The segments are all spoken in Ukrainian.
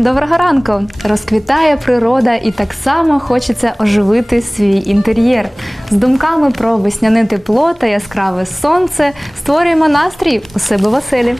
Доброго ранку! Розквітає природа і так само хочеться оживити свій інтер'єр. З думками про весняне тепло та яскраве сонце створюємо настрій у себе в оселі.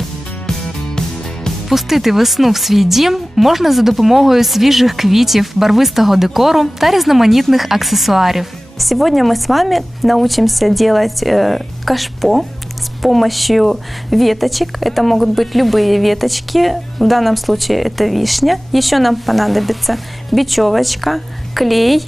Пустити весну в свій дім можна за допомогою свіжих квітів, барвистого декору та різноманітних аксесуарів. Сегодня мы с вами научимся делать э, кашпо с помощью веточек. Это могут быть любые веточки. В данном случае это вишня. Еще нам понадобится бечевочка, клей,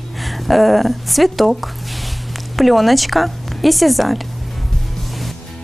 э, цветок, пленочка и сизаль.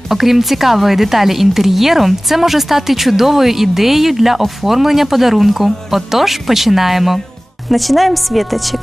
Окрім цікавої деталі інтер'єру, це може стати чудовою ідеєю для оформлення подарунку. Отож, починаємо. Начинаем с веточек.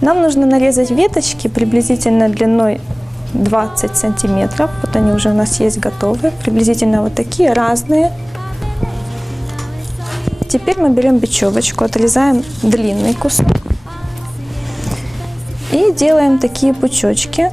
Нам нужно нарезать веточки приблизительно длиной 20 сантиметров. Вот они уже у нас есть готовые. Приблизительно вот такие разные. Теперь мы берем бечевочку, отрезаем длинный кусок. И делаем такие пучочки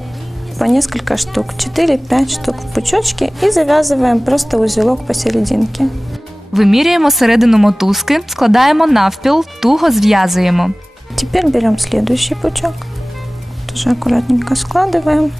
по несколько штук. 4-5 штук в пучочке. И завязываем просто узелок посерединке. Вимірюємо середину мотузки, складаємо навпіл, туго зв'язуємо. Теперь берем следующий пучок. Тоже аккуратненько складываем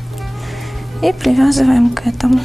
и привязываем к этому.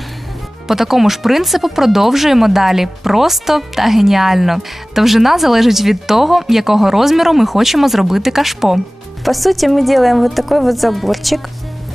По такому ж принципу продовжуємо далі. Просто та геніально. Довжина залежить від того, якого розміру ми хочемо зробити кашпо. По сути, мы делаем вот такой вот заборчик.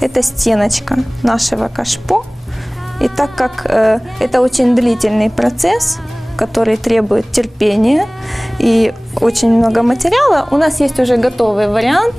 Это стеночка нашего кашпо. И так как э, это очень длительный процесс, который требует терпения и очень много материала, у нас есть уже готовый вариант.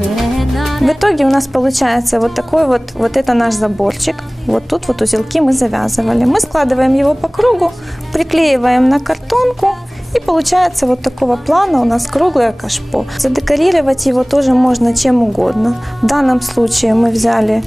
В итоге у нас получается вот такой вот, вот это наш заборчик. Вот тут вот узелки мы завязывали. Мы складываем его по кругу, приклеиваем на картонку, и получается вот такого плана у нас круглое кашпо. Задекорировать его тоже можно чем угодно. В данном случае мы взяли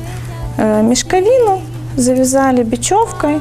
э, мешковину, завязали бечевкой.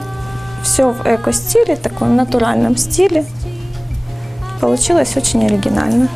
Все в эко-стиле, таком натуральном стиле. Получилось очень оригинально.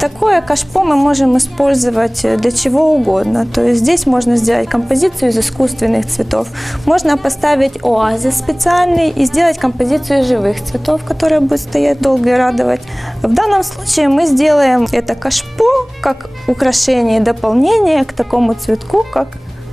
Такое кашпо мы можем использовать э, для чего угодно. То есть здесь можно сделать композицию из искусственных цветов. Можно поставить оазис специальный и сделать композицию из живых цветов, которая будет стоять долго и радовать. В данном случае мы сделаем это кашпо как украшение и дополнение к такому цветку, как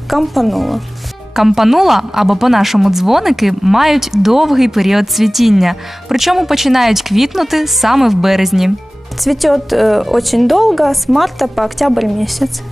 кампанула. Кампанула або по-нашому дзвоники мають довгий період цвітіння, причому починають квітнути саме в березні. Цветет э, очень долго, с марта по октябрь месяц.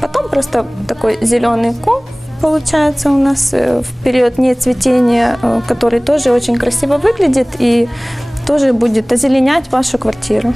Потом просто такой зеленый ком получается у нас э, в период нецветения, э, который тоже очень красиво выглядит и тоже будет озеленять вашу квартиру.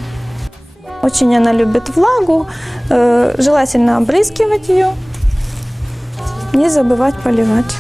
Очень она любит влагу, желательно обрызгивать ее, не забывать поливать.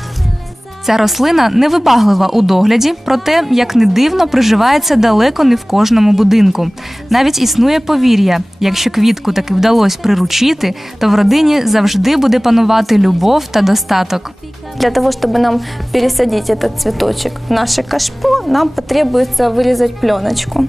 Ця рослина невибаглива у догляді, проте, як не дивно, приживається далеко не в кожному будинку. Навіть існує повір'я: якщо квітку таки вдалося приручити, то в родині завжди буде панувати любов та достаток. Для того, чтобы нам пересадить этот цветочек в наше кашпо, нам потребуется вырезать пленочку.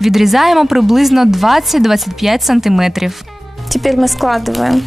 Відрізаємо приблизно 20-25 сантиметрів. Теперь мы складываем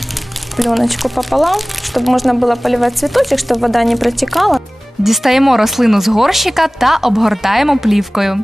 пленочку пополам, чтобы можно было поливать цветочек, чтобы вода не протекала. Дістаємо рослину з горщика та обгортаємо плівкою.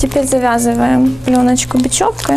Теперь завязываем пленочку бечевкой,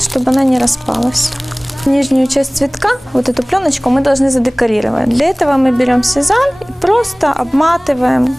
чтобы она не распалась. Нижнюю часть цветка, вот эту пленочку, мы должны задекорировать. Для этого мы берем сизаль и просто обматываем,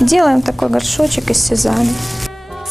делаем такой горшочек из сизали.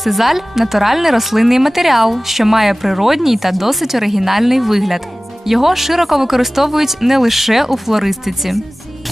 Сизаль натуральний рослинний матеріал, що має природній та досить оригінальний вигляд. Його широко використовують не лише у флористиці.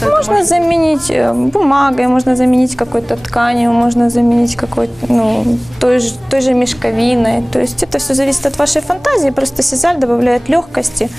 Можно заменить э, бумагой, можно заменить какой-то тканью, можно заменить какой-то, ну, той же, той же мешковиной. То есть это все зависит от вашей фантазии. Просто сизаль добавляет легкости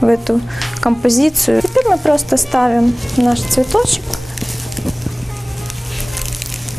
в эту композицию. Теперь мы просто ставим наш цветочек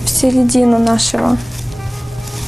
в середину нашего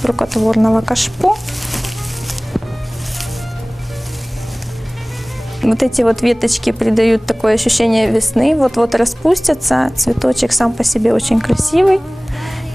рукотворного кашпо. Вот эти вот веточки придают такое ощущение весны. Вот-вот распустятся, цветочек сам по себе очень красивый.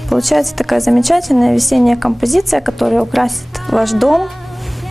Получается такая замечательная весенняя композиция, которая украсит ваш дом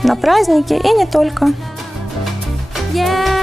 на праздники и не только. Yes,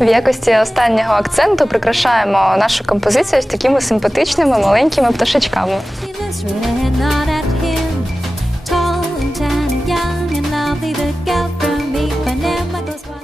В якості останнього акценту прикрашаємо нашу композицію з такими симпатичними маленькими пташечками.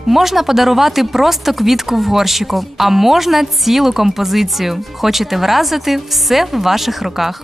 Можна подарувати просто квітку в горщику, а можна цілу композицію. Хочете вразити все в ваших руках.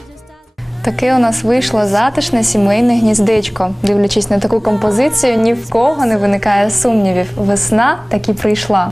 Таке у нас вийшло затишне сімейне гніздечко. Дивлячись на таку композицію, ні в кого не виникає сумнівів. Весна таки прийшла.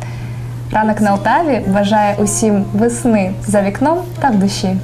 Ранок на Алтаві бажає усім весни за вікном та в душі.